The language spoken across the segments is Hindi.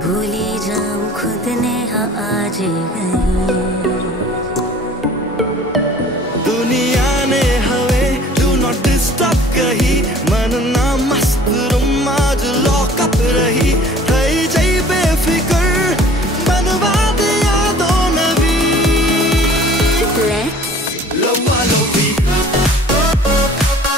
भूली जाऊँ खुद ने हाँ आज गई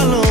alone